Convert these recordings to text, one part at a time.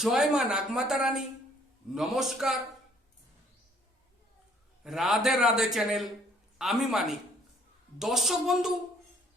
জয় মা নাগমাতা রানী। নমস্কার। রাধে রাধে চ্যানেল, আমি মানিক। দর্শক বন্ধু,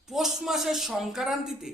পৌষ মাসের সংক্রান্তিতে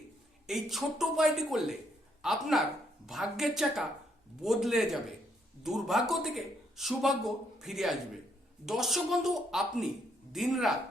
এই ছোট্ট উপায়টি করলে আপনার ভাগ্যের চাকা বদলে যাবে, দুর্ভাগ্য থেকে সৌভাগ্য ফিরে আসবে। দর্শক বন্ধু, আপনি দিনরাত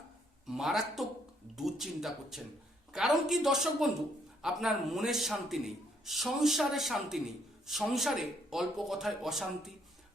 মারাত্মক দুশ্চিন্তা করছেন। কারণ কি দর্শক বন্ধু, আপনার মনের শান্তি নেই, সংসারে শান্তি নেই সংসারে অল্প কথায় অশান্তি,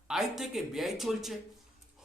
আয় থেকে ব্যয় চলছে,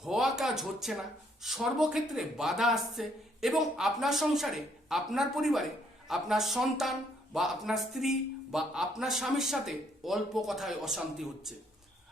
হওয়া কাজ হচ্ছে না, সর্বক্ষেত্রে বাধা আসছে এবং আপনার সংসারে, আপনার পরিবারে, আপনার সন্তান বা আপনার স্ত্রী বা আপনার স্বামীর সাথে অল্প কথায় অশান্তি হচ্ছে।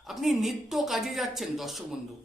আপনি নিত্য কাজে যাচ্ছেন, দর্শক বন্ধু।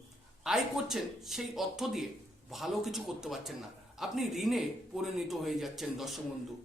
আয় করছেন, সেই অর্থ দিয়ে ভালো কিছু করতে পারছেন না। আপনি ঋণে পরিণত হয়ে যাচ্ছেন, দর্শক বন্ধু।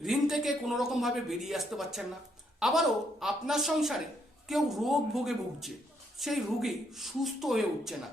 ঋণ থেকে কোনো রকম ভাবে বেরিয়ে আসতে পারছেন না। আবারও আপনার সংসারে কেউ রোগ ভোগে ভুগছে, সেই রোগী সুস্থ হয়ে উঠছে না।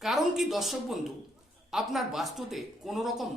কারণ কি, দর্শক বন্ধু, আপনার বাস্তুতে কোনো রকম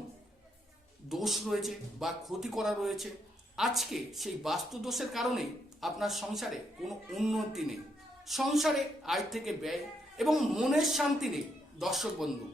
দোষ রয়েছে বা ক্ষতি করা রয়েছে। আজকে সেই বাস্তু দোষের কারণে আপনার সংসারে কোনো উন্নতি নেই। সংসারে আয় থেকে ব্যয় এবং মনের শান্তি নেই, দর্শক বন্ধু।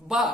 বা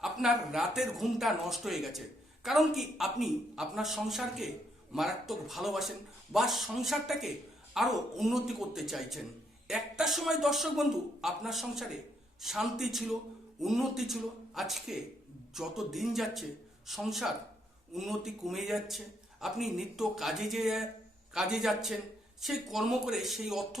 আপনার রাতের ঘুমটা নষ্ট হয়ে গেছে। কারণ কি, আপনি আপনার সংসারকে মারাত্মক ভালোবাসেন বা সংসারটাকে আরও উন্নতি করতে চাইছেন। একটা সময়, দর্শক বন্ধু, আপনার সংসারে শান্তি ছিল, উন্নতি ছিল। আজকে যত দিন যাচ্ছে, সংসার উন্নতি কমে যাচ্ছে। আপনি নিত্য কাজে যে কাজে যাচ্ছেন সেই কর্ম করে সেই অর্থ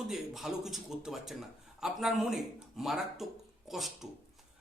দিয়ে ভালো কিছু করতে পারছেন না। আপনার মনে মারাত্মক কষ্ট।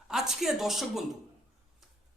আজকে, দর্শক বন্ধু,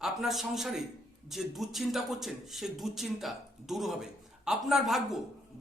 আপনার সংসারে যে দুশ্চিন্তা করছেন সেই দুশ্চিন্তা দূর হবে। আপনার ভাগ্য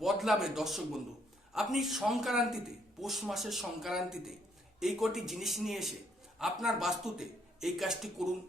বদলাবে, দর্শক বন্ধু। আপনি সংক্রান্তিতে, পৌষ মাসের সংক্রান্তিতে এই কটি জিনিস নিয়ে এসে আপনার বাস্তুতে এই কাজটি করুন।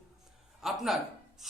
আপনার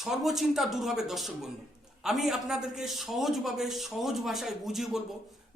সর্বচিন্তা দূর হবে, দর্শক বন্ধু। আমি আপনাদেরকে সহজভাবে, সহজ ভাষায় বুঝিয়ে বলব,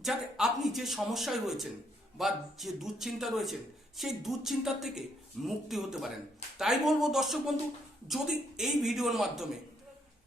যাতে আপনি যে সমস্যায় রয়েছেন বা যে দুশ্চিন্তা রয়েছেন, সেই দুশ্চিন্তার থেকে মুক্তি হতে পারেন। তাই বলব, দর্শক বন্ধু, যদি এই ভিডিওর মাধ্যমে,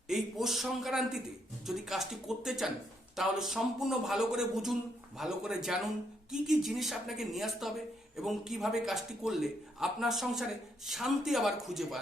এই পৌষ সংক্রান্তিতে যদি কাজটি করতে চান তাহলে সম্পূর্ণ ভালো করে বুঝুন, ভালো করে জানুন কি কি জিনিস আপনাকে নিয়ে আসতে হবে এবং কীভাবে কাজটি করলে আপনার সংসারে শান্তি আবার খুঁজে পা,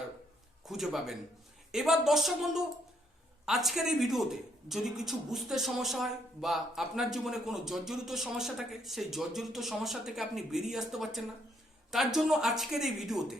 খুঁজে পাবেন। এবার দর্শক বন্ধু, আজকের এই ভিডিওতে যদি কিছু বুঝতে সমস্যা হয় বা আপনার জীবনে কোনো জর্জরিত সমস্যা থাকে, সেই জর্জরিত সমস্যা থেকে আপনি বেরিয়ে আসতে পারছেন না, তার জন্য আজকের এই ভিডিওতে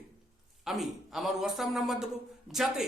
আমি আমার হোয়াটসঅ্যাপ নাম্বার দেবো, যাতে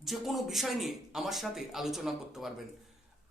যে কোনো বিষয় নিয়ে আমার সাথে আলোচনা করতে পারবেন।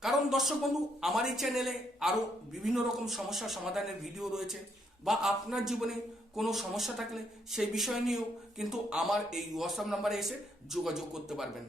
কারণ দর্শক বন্ধু, আমার এই চ্যানেলে আরও বিভিন্ন রকম সমস্যা সমাধানের ভিডিও রয়েছে বা আপনার জীবনে কোনো সমস্যা থাকলে সেই বিষয় নিয়েও কিন্তু আমার এই হোয়াটসঅ্যাপ নাম্বারে এসে যোগাযোগ করতে পারবেন।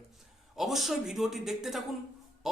অবশ্যই ভিডিওটি দেখতে থাকুন।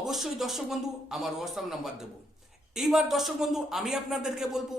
অবশ্যই দর্শক বন্ধু, আমার হোয়াটসঅ্যাপ নাম্বার দেবো। এইবার দর্শক বন্ধু, আমি আপনাদেরকে বলব,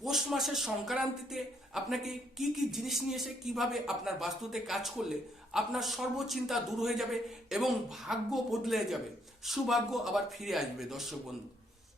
পৌষ মাসের সংক্রান্তিতে আপনাকে কি কি জিনিস নিয়ে এসে কীভাবে আপনার বাস্তুতে কাজ করলে আপনার সর্বচিন্তা দূর হয়ে যাবে এবং ভাগ্য বদলে যাবে। সুভাগ্য আবার ফিরে আসবে, দর্শক বন্ধু।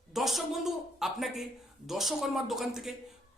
দর্শক বন্ধু, আপনাকে দর্শকর্মার দোকান থেকে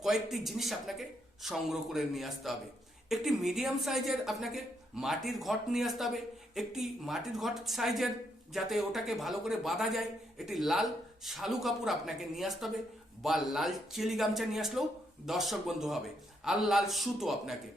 কয়েকটি জিনিস আপনাকে সংগ্রহ করে নিয়ে আসতে হবে। একটি মিডিয়াম সাইজের আপনাকে মাটির ঘট নিয়ে আসতে হবে। একটি মাটির ঘট সাইজের যাতে ওটাকে ভালো করে বাঁধা যায়, একটি লাল শালু কাপড় আপনাকে নিয়ে আসতে হবে বা লাল চেলি গামছা নিয়ে আসলেও দর্শক বন্ধু হবে। আর লাল সুতো আপনাকে।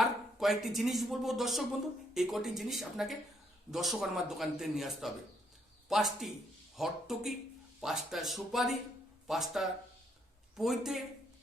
আর কয়েকটি জিনিস বলব, দর্শক বন্ধু, এই কটি জিনিস আপনাকে দর্শকর্মার দোকানতে নিয়ে আসতে হবে। পাঁচটি হট্টকি পাঁচটা সুপারি, পাঁচটা পৈতে,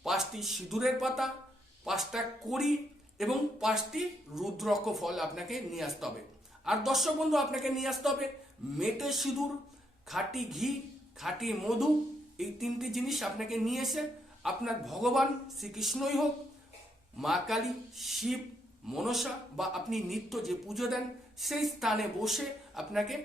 পাঁচটি সিঁদুরের পাতা, পাঁচটা কড়ি এবং পাঁচটি রুদ্রক্ষ ফল আপনাকে নিয়ে আসতে হবে। আর দর্শক বন্ধু, আপনাকে নিয়ে আসতে হবে মেটে সিঁদুর, খাঁটি ঘি, খাঁটি মধু, এই তিনটি জিনিস আপনাকে নিয়ে এসে আপনার ভগবান শ্রীকৃষ্ণই হোক মা কালী শিব, মনসা বা আপনি নিত্য যে পুজো দেন, সেই স্থানে বসে আপনাকে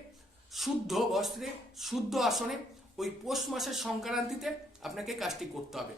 শুদ্ধ বস্ত্রে, শুদ্ধ আসনে ওই পৌষ মাসের সংক্রান্তিতে আপনাকে কাজটি করতে হবে।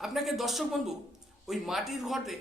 আপনাকে দর্শক বন্ধু, ওই মাটির ঘটে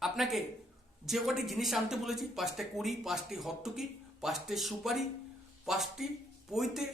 আপনাকে যে কটি জিনিস আনতে বলেছি, পাঁচটা কুড়ি, পাঁচটি হত্তকি পাঁচটি সুপারি, পাঁচটি পৈতে,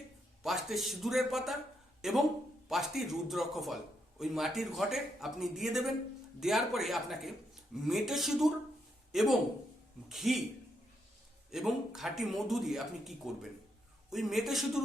পাঁচটি সিঁদুরের পাতা এবং পাঁচটি রুদ্রক্ষ ফল ওই মাটির ঘটে আপনি দিয়ে দেবেন দেওয়ার পরে আপনাকে মেটে সিঁদুর এবং ঘি এবং খাঁটি মধু দিয়ে আপনি কি করবেন? ওই মেটে সিঁদুর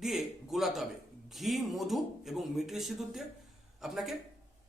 দিয়ে গোলাতে হবে। ঘি, মধু এবং মেটে সিঁদুর দিয়ে আপনাকে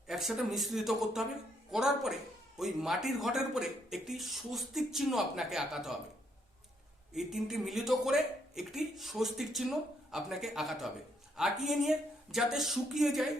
একসাথে মিশ্রিত করতে হবে। করার পরে ওই মাটির ঘটের উপরে একটি স্বস্তিক চিহ্ন আপনাকে আঁকাতে হবে। এই তিনটি মিলিত করে একটি স্বস্তিক চিহ্ন আপনাকে আঁকাতে হবে। আঁকিয়ে নিয়ে যাতে শুকিয়ে যায়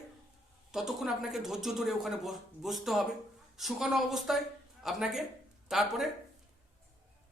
ততক্ষণ আপনাকে ধৈর্য ধরে ওখানে বস- বসতে হবে। শুকানো অবস্থায় আপনাকে তারপরে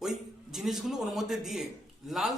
ওই জিনিসগুলো ওর মধ্যে দিয়ে লাল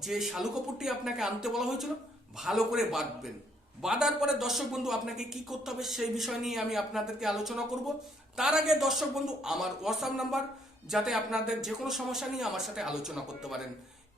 যে শালু কাপড়টি আপনাকে আনতে বলা হয়েছিল, ভালো করে বাঁধবেন। বাঁধার পরে দর্শক বন্ধু, আপনাকে কি করতে হবে সেই বিষয় নিয়ে আমি আপনাদেরকে আলোচনা করব। তার আগে দর্শক বন্ধু, আমার হোয়াটসঅ্যাপ নাম্বার, যাতে আপনাদের যে কোনো সমস্যা নিয়ে আমার সাথে আলোচনা করতে পারেন।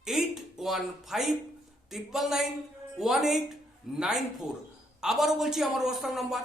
Eight one five triple nine one eight nine four আবারও বলছি আমার WhatsApp number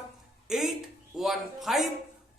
eight one five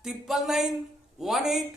triple nine one eight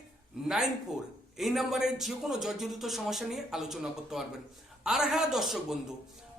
nine four এই নাম্বারে যে কোনো জর্জরিত সমস্যা নিয়ে আলোচনা করতে পারবেন। আর হ্যাঁ দর্শক বন্ধু,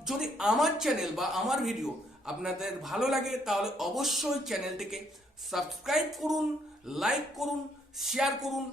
যদি আমার চ্যানেল বা আমার ভিডিও আপনাদের ভালো লাগে, তাহলে অবশ্যই চ্যানেলটিকে সাবস্ক্রাইব করুন লাইক করুন শেয়ার করুন।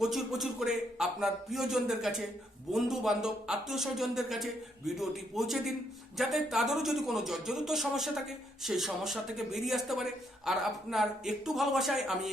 প্রচুর প্রচুর করে আপনার প্রিয়জনদের কাছে বন্ধু বান্ধব আত্মীয় স্বজনদের কাছে ভিডিওটি পৌঁছে দিন, যাতে তাদেরও যদি কোনো জর্জরিত সমস্যা থাকে, সেই সমস্যা থেকে বেরিয়ে আসতে পারে। আর আপনার একটু ভালোবাসায় আমি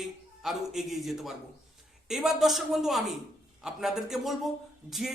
আরও এগিয়ে যেতে পারব। এবার দর্শক বন্ধু, আমি আপনাদেরকে বলব যে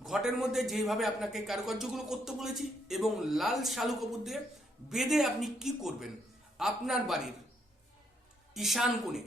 ঘটের মধ্যে যেভাবে আপনাকে কারুকার্যগুলো করতে বলেছি এবং লাল শালু কাপড় দিয়ে বেঁধে আপনি কি করবেন? আপনার বাড়ির ঈশান কোণে,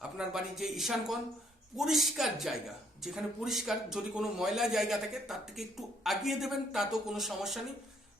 আপনার বাড়ির যে ঈশান কোণ পরিষ্কার জায়গা, যেখানে পরিষ্কার যদি কোনো ময়লা জায়গা থাকে, তার থেকে একটু আগিয়ে দেবেন, তাতেও কোনো সমস্যা নেই।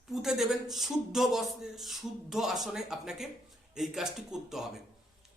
পুঁতে দেবেন, শুদ্ধ বস্ত্রে, শুদ্ধ আসনে আপনাকে এই কাজটি করতে হবে।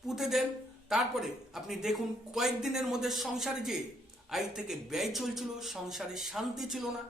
পুঁতে দেন, তারপরে আপনি দেখুন, কয়েকদিনের মধ্যে সংসারে যে আয় থেকে ব্যয় চলছিল, সংসারে শান্তি ছিল না,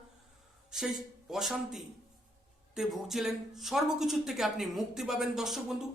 সেই অশান্তিতে ভুগছিলেন। সর্বকিছুর থেকে আপনি মুক্তি পাবেন, দর্শক বন্ধু।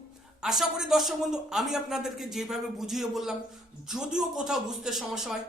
আশা করি দর্শক বন্ধু, আমি আপনাদেরকে যেভাবে বুঝিয়ে বললাম, যদিও কোথাও বুঝতে সমস্যা হয়,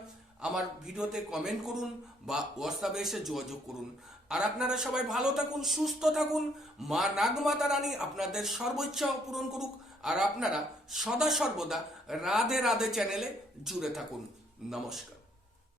আমার ভিডিওতে কমেন্ট করুন বা হোয়াটসঅ্যাপে এসে যোগাযোগ করুন। আর আপনারা সবাই ভালো থাকুন, সুস্থ থাকুন। মা নাগমাতা রানী আপনাদের সর্বোচ্চ পূরণ করুক। আর আপনারা সদা সর্বদা রাধে রাধে চ্যানেলে জুড়ে থাকুন। নমস্কার।